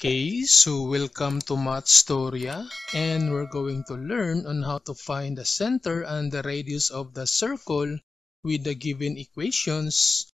Okay, so welcome to Mathstoria and we're going to learn on how to find the center and the radius of the circle with the given equations.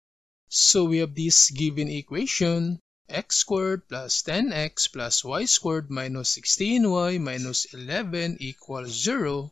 So we have this given equation x squared plus 10x plus y squared minus 16y minus 11 equals 0.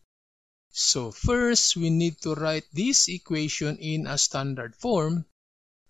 So first, we need to write this equation in a standard form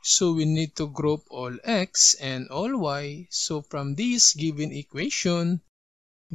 so we need to group all x and all y. So from this given equation,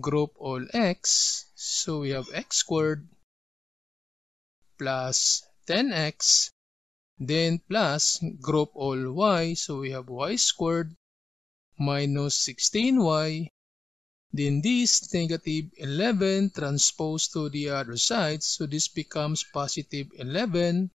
group all x. So we have x squared plus 10x, then plus group all y. So we have y squared minus 16y. Then this negative 11 transposed to the other side. So this becomes positive 11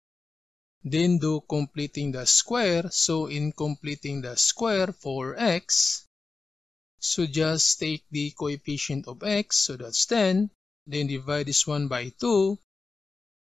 then do completing the square. So in completing the square for x, so just take the coefficient of x, so that's 10. Then divide this one by 2.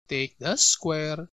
Take the square.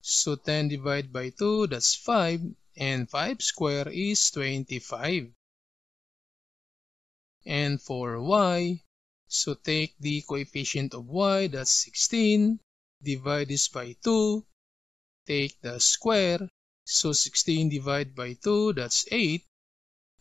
So 10 divided by 2, that's 5. And 5 square is 25. And for y, so take the coefficient of y, that's 16. Divide this by 2 take the square. So 16 divided by 2, that's 8.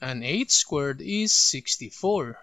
And 8 squared is 64.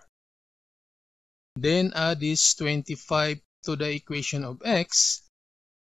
Then add this 25 to the equation of x.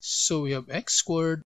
So we have x squared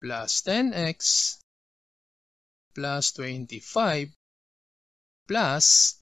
plus 10x plus 25 plus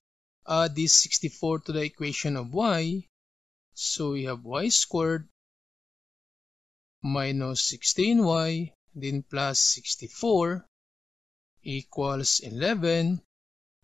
add this 64 to the equation of y. So we have y squared minus 16y, then plus 64 equals 11.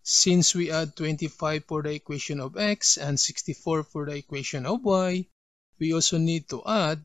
Since we add 25 for the equation of x and 64 for the equation of y, we also need to add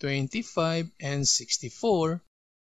25 and 64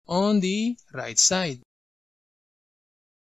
on the right side.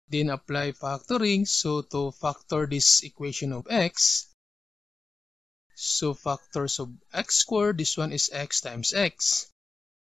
Then apply factoring. So to factor this equation of x, so factors of x squared, this one is x times x.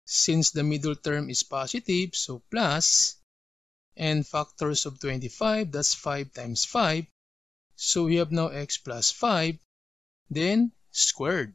Since the middle term is positive, so plus. And factors of 25, that's 5 times 5. So we have now x plus 5, then squared.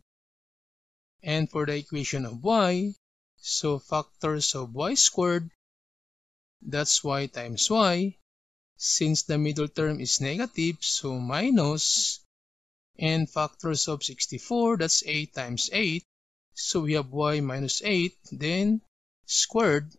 And for the equation of y, so factors of y squared, that's y times y. Since the middle term is negative, so minus and factors of 64, that's 8 times 8. So we have y minus 8, then squared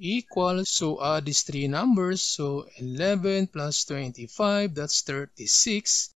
equals, so add these three numbers, so 11 plus 25, that's 36,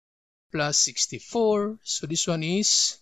plus 64, so this one is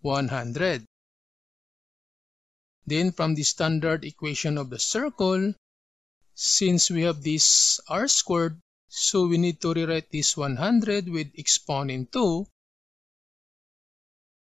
100. Then from the standard equation of the circle, since we have this r squared, so we need to rewrite this 100 with exponent 2.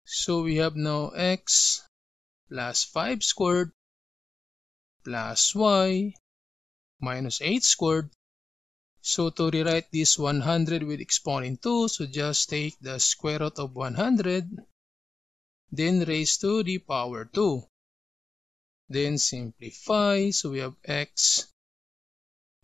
So we have now x plus 5 squared plus y minus 8 squared. So to rewrite this 100 with exponent 2, so just take the square root of 100, then raise to the power 2. Then simplify, so we have x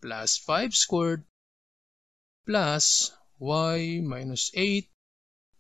plus 5 squared plus y minus 8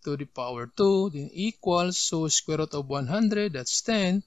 to the power 2 then equals so square root of 100 that's 10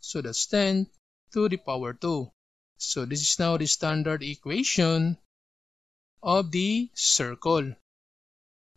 so that's 10 to the power 2 so this is now the standard equation of the circle.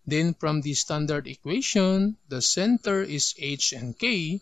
Then from the standard equation the center is h and k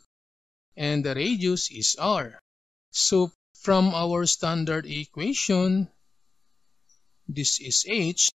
and the radius is r. So from our standard equation this is h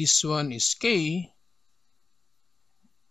this one is k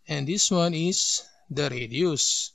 and this one is the radius.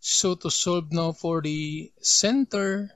So to solve now for the center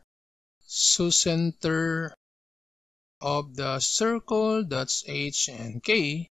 so center of the circle that's h and k.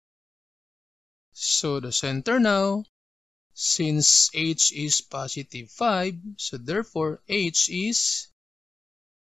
So the center now since h is positive 5 so therefore h is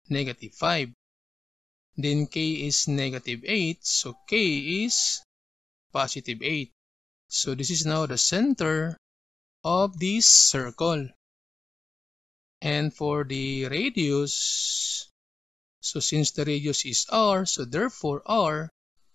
negative 5 then k is negative 8. So k is positive 8. So this is now the center of this circle. And for the radius, So since the radius is r, so therefore r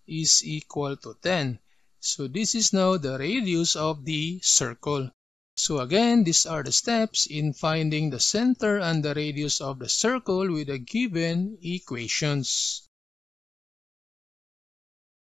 is equal to 10. So this is now the radius of the circle. So again, these are the steps in finding the center and the radius of the circle with the given equations.